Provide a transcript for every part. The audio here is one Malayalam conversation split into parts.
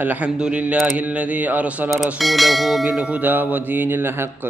الحمد لله الذي أرسل رسوله بالهدى ودين الحق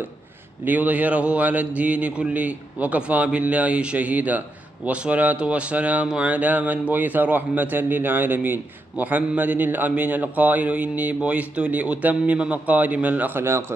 ليظهره على الدين كله وكفى بالله شهيدا والصلاة والسلام على من بعث رحمة للعالمين محمد الأمين القائل إني بعثت لأتمم مقارم الأخلاق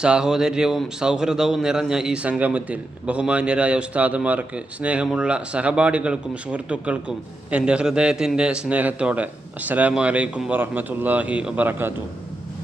സാഹോദര്യവും സൗഹൃദവും നിറഞ്ഞ ഈ സംഗമത്തിൽ ബഹുമാന്യരായ ഉസ്താദുമാർക്ക് സ്നേഹമുള്ള സഹപാഠികൾക്കും സുഹൃത്തുക്കൾക്കും എന്റെ ഹൃദയത്തിന്റെ സ്നേഹത്തോടെ അസ്സലാമു അലൈക്കും വറഹമത്തല്ലാഹി വബർക്കാത്തു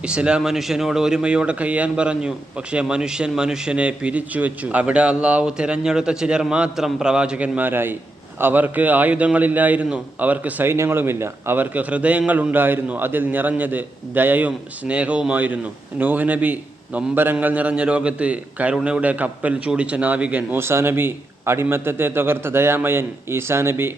ഇസ്ലാം മനുഷ്യനോട് ഒരുമയോടെ കഴിയാൻ പറഞ്ഞു. പക്ഷേ മനുഷ്യൻ മനുഷ്യനെ പിരിച്ചുവെച്ചു അവിടെ അള്ളാഹു തിരഞ്ഞെടുത്ത ചിലർ മാത്രം പ്രവാചകന്മാരായി. അവർക്ക് ആയുധങ്ങളില്ലായിരുന്നു. അവർക്ക് സൈന്യങ്ങളുമില്ല. അവർക്ക് ഹൃദയങ്ങളുണ്ടായിരുന്നു. അതിൽ നിറഞ്ഞത് ദയയും സ്നേഹവുമായിരുന്നു. നൂഹ് നബി നൊമ്പരങ്ങൾ നിറഞ്ഞ ലോകത്ത് കരുണയുടെ കപ്പൽ ചൂടിച്ച നാവികൻ മൂസാ നബി അടിമത്തത്തെ തകർത്ത ദയാമയൻ ഈസാ നബി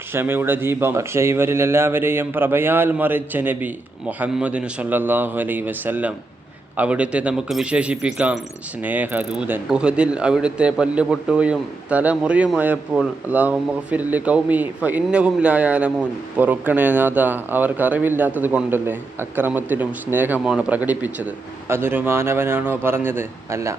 ക്ഷമയുടെ ദീപം. പക്ഷേ ഇവരിൽ എല്ലാവരെയും പ്രഭയാൽ മറിച്ച നബി മുഹമ്മദ് സല്ലാഹു അലൈ വസല്ലം. അവിടുത്തെ നമുക്ക് വിശേഷിപ്പിക്കാം. സ്നേഹദൂതൻ. ഉഹദിൽ അവിടുത്തെ പല്ല് പൊട്ടുകയും തല മുറിയുമായപ്പോൾ അള്ളാഹുലി കൗമി ഇന്നഹും ലായാലമൂൻ പൊറുക്കണേ നാഥ അവർക്ക് അറിവില്ലാത്തത് കൊണ്ടല്ലേ അക്രമത്തിലും സ്നേഹമാണ് പ്രകടിപ്പിച്ചത്. അതൊരു മാനവനാണോ പറഞ്ഞത്? അല്ല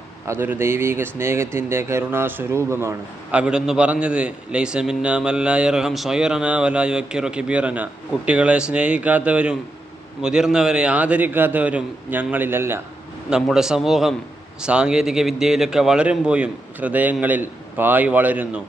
അതൊരു ദൈവിക സ്നേഹത്തിന്റെ കരുണാസ്വരൂപമാണ്. അവിടുന്ന് പറഞ്ഞത് ലൈസമിന്നമല്ലായർഹം സ്വയറന വലായുക്കിറു കിബീറന. കുട്ടികളെ സ്നേഹിക്കാത്തവരും മുതിർന്നവരെ ആദരിക്കാത്തവരും ഞങ്ങളിലല്ല. നമ്മുടെ സമൂഹം സാങ്കേതിക വിദ്യയിലൊക്കെ വളരുമ്പോഴും ഹൃദയങ്ങളിൽ പായി വളരുന്നു.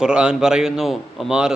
ഖുർആൻ പറയുന്നു ഒമാർ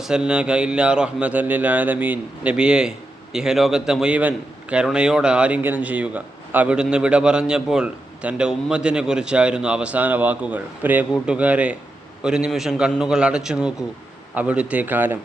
ആലമീൻ. നബിയെ ഇഹലോകത്തെ മുഴുവൻ കരുണയോടെ ആരെങ്കിലും ചെയ്യുക. അവിടുന്ന് വിട പറഞ്ഞപ്പോൾ തന്റെ ഉമ്മത്തിനെ കുറിച്ചായിരുന്നു അവസാന വാക്കുകൾ. പ്രിയ കൂട്ടുകാരെ ഒരു നിമിഷം കണ്ണുകൾ അടച്ചു നോക്കൂ. അവിടുത്തെ കാലം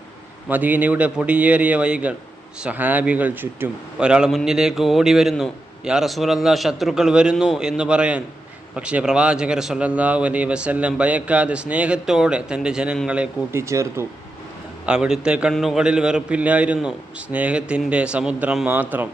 മദീനയുടെ പൊടിയേറിയ വൈകൾ സഹാബികൾ ചുറ്റും. ഒരാൾ മുന്നിലേക്ക് ഓടി വരുന്നു. യാ റസൂലല്ല ശത്രുക്കൾ വരുന്നു എന്ന് പറയാൻ. പക്ഷേ പ്രവാചകർ സല്ലല്ലാഹു അലൈ വസല്ലം ഭയക്കാതെ സ്നേഹത്തോടെ തന്റെ ജനങ്ങളെ കൂട്ടിച്ചേർത്തു. അവിടുത്തെ കണ്ണുകളിൽ വെറുപ്പില്ലായിരുന്നു. സ്നേഹത്തിന്റെ സമുദ്രം മാത്രം.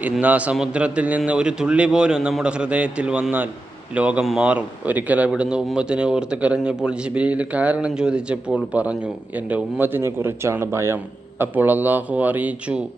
ഇന്ന് ആ സമുദ്രത്തിൽ നിന്ന് ഒരു തുള്ളി പോലും നമ്മുടെ ഹൃദയത്തിൽ വന്നാൽ ലോകം മാറും. ഒരിക്കൽ അവിടുന്ന് ഉമ്മത്തിനെ ഓർത്ത് കരഞ്ഞപ്പോൾ ജിബിലിയിൽ കാരണം ചോദിച്ചപ്പോൾ പറഞ്ഞു എന്റെ ഉമ്മത്തിനെ കുറിച്ചാണ് ഭയം. അപ്പോൾ അള്ളാഹു അറിയിച്ചു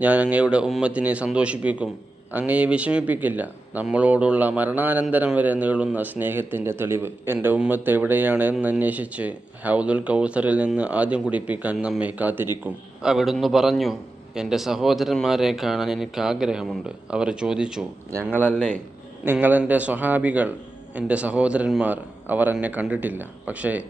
ഞാൻ അങ്ങയുടെ ഉമ്മത്തിനെ സന്തോഷിപ്പിക്കും. അങ്ങയെ വിഷമിപ്പിക്കില്ല. നമ്മളോടുള്ള മരണാനന്തരം വരെ നീളുന്ന സ്നേഹത്തിന്റെ തെളിവ്. എന്റെ ഉമ്മത്ത് എവിടെയാണ് എന്ന് അന്വേഷിച്ച് ഹൗദുൽ കൗസറിൽ നിന്ന് ആദ്യം കുടിപ്പിക്കാൻ നമ്മെ കാത്തിരിക്കും. അവിടുന്ന് പറഞ്ഞു എന്റെ സഹോദരന്മാരെ കാണാൻ എനിക്ക് ആഗ്രഹമുണ്ട്. അവർ ചോദിച്ചു ഞങ്ങളല്ലേ? നിങ്ങളെന്റെ സ്വഹാബികൾ. എന്റെ സഹോദരന്മാർ. അവർ എന്നെ കണ്ടിട്ടില്ല. പക്ഷേ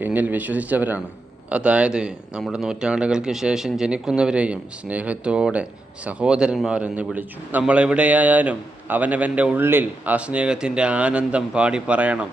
എന്നിൽ വിശ്വസിച്ചവരാണ്. അതായത് നമ്മുടെ നൂറ്റാണ്ടുകൾക്ക് ശേഷം ജനിക്കുന്നവരെയും സ്നേഹത്തോടെ സഹോദരന്മാരെന്ന് വിളിച്ചു. നമ്മൾ എവിടെയായാലും അവനവന്റെ ഉള്ളിൽ ആ സ്നേഹത്തിന്റെ ആനന്ദം പാടി പറയണം.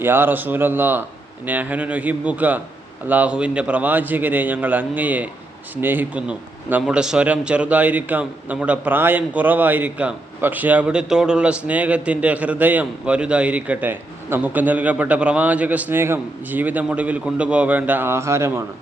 യാ റസൂലല്ലാ നെഹനു നൊഹിബുക്ക അള്ളാഹുവിന്റെ പ്രവാചകരെ ഞങ്ങൾ അങ്ങയെ സ്നേഹിക്കുന്നു. നമ്മുടെ സ്വരം ചെറുതായിരിക്കാം നമ്മുടെ പ്രായം കുറവായിരിക്കാം പക്ഷെ അവിടുത്തോടുള്ള സ്നേഹത്തിന്റെ ഹൃദയം വലുതായിരിക്കട്ടെ. നമുക്ക് നൽകപ്പെട്ട പ്രവാചക സ്നേഹം ജീവിതമൊടുവിൽ കൊണ്ടുപോവേണ്ട ആഹാരമാണ്.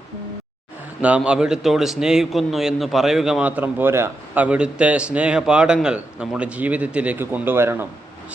നാം അവിടുത്തോട് സ്നേഹിക്കുന്നു എന്ന് പറയുക മാത്രം പോരാ. അവിടുത്തെ സ്നേഹപാഠങ്ങൾ നമ്മുടെ ജീവിതത്തിലേക്ക് കൊണ്ടുവരണം.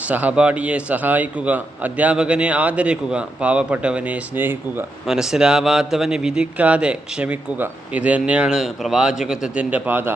സഹപാഠിയെ സഹായിക്കുക അധ്യാപകനെ ആദരിക്കുക പാവപ്പെട്ടവനെ സ്നേഹിക്കുക മനസ്സിലാവാത്തവനെ വിധിക്കാതെ ക്ഷമിക്കുക. ഇത് തന്നെയാണ് പ്രവാചകത്വത്തിന്റെ പാത.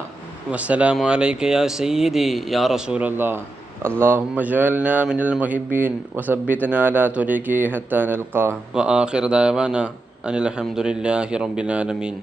വസ്സലാമലൈക്കയാ സയ്യിദി യാ റസൂലല്ലാ. اللهم اجعلنا من المحبين وثبتنا على طريقه حتى نلقاه. وآخر دعوانا أن الحمد لله رب العالمين.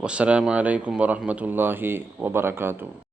والسلام عليكم ورحمة الله وبركاته.